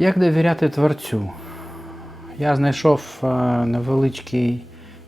Як довіряти творцю? Я знайшов е, невеличкий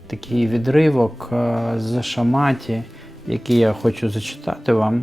такий відривок е, з Шаматі, який я хочу зачитати вам.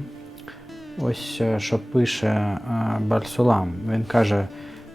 Ось е, що пише Барсулам. Він каже: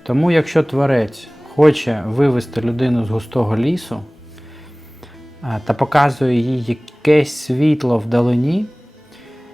тому, якщо творець хоче вивести людину з густого лісу та показує їй якесь світло вдалині,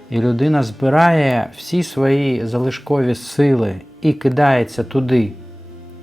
і людина збирає всі свої залишкові сили і кидається туди,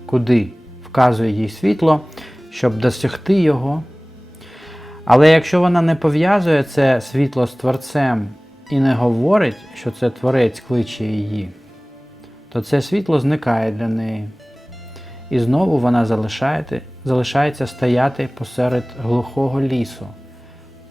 куди вказує їй світло, щоб досягти його. Але якщо вона не пов'язує це світло з творцем і не говорить, що це творець кличе її, то це світло зникає для неї. І знову вона залишається стояти посеред глухого лісу.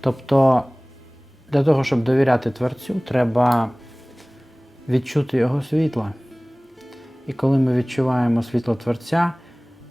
Тобто для того, щоб довіряти Творцю, треба відчути його світло. І коли ми відчуваємо світло Творця,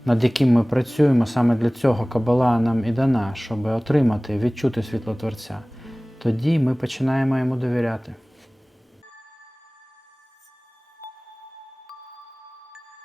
над яким ми працюємо, саме для цього Кабала нам і дана, щоб отримати, відчути світло Творця, тоді ми починаємо йому довіряти.